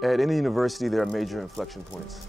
At any university, there are major inflection points.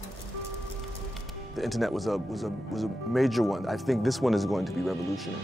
The internet was a, was, a, was a major one. I think this one is going to be revolutionary.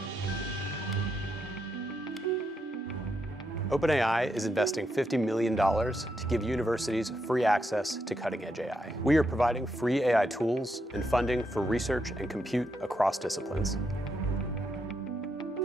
OpenAI is investing $50 million to give universities free access to cutting-edge AI. We are providing free AI tools and funding for research and compute across disciplines.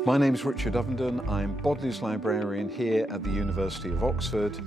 My name is Richard Ovenden. I'm Bodley's librarian here at the University of Oxford.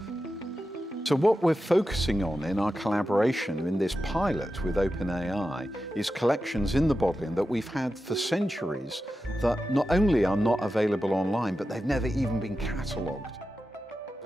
So what we're focusing on in our collaboration in this pilot with OpenAI is collections in the Bodleian that we've had for centuries that not only are not available online, but they've never even been catalogued.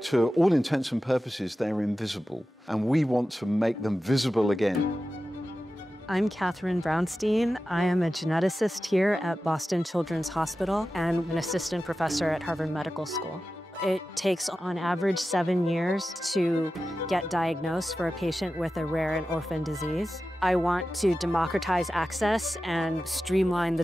To all intents and purposes, they're invisible, and we want to make them visible again. I'm Catherine Brownstein. I am a geneticist here at Boston Children's Hospital and an assistant professor at Harvard Medical School. It takes on average seven years to get diagnosed for a patient with a rare and orphan disease. I want to democratize access and streamline the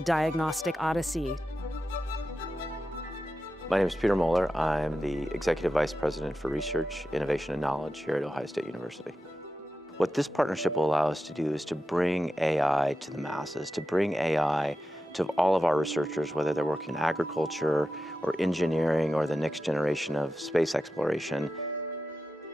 diagnostic odyssey. My name is Peter Mohler. I'm the Executive Vice President for Research, Innovation, and Knowledge here at Ohio State University. What this partnership will allow us to do is to bring AI to the masses, to bring AI to all of our researchers, whether they're working in agriculture or engineering or the next generation of space exploration.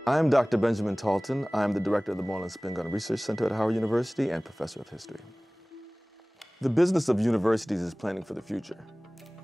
I'm Dr. Benjamin Talton. I'm the director of the Moorland-Spingarn Research Center at Howard University and professor of history. The business of universities is planning for the future.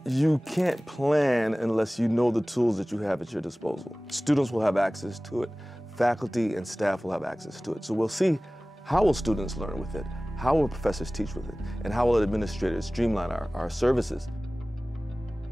You can't plan unless you know the tools that you have at your disposal. Students will have access to it faculty and staff will have access to it. So we'll see how will students learn with it, how will professors teach with it, and how will administrators streamline our, our services.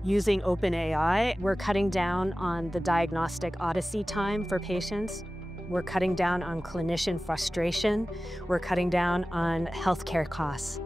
Using OpenAI, we're cutting down on the diagnostic odyssey time for patients. We're cutting down on clinician frustration. We're cutting down on healthcare costs.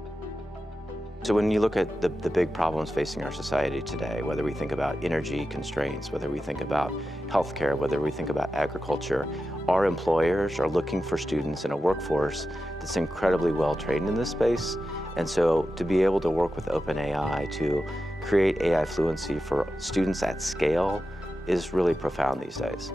So when you look at the, the big problems facing our society today, whether we think about energy constraints, whether we think about healthcare, whether we think about agriculture, our employers are looking for students in a workforce that's incredibly well trained in this space. And so to be able to work with OpenAI to create AI fluency for students at scale is really profound these days.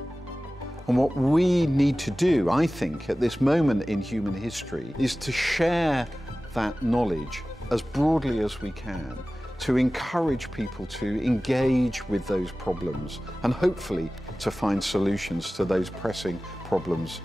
And what we need to do, I think, at this moment in human history, is to share that knowledge as broadly as we can to encourage people to engage with those problems and hopefully to find solutions to those pressing problems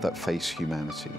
that face humanity.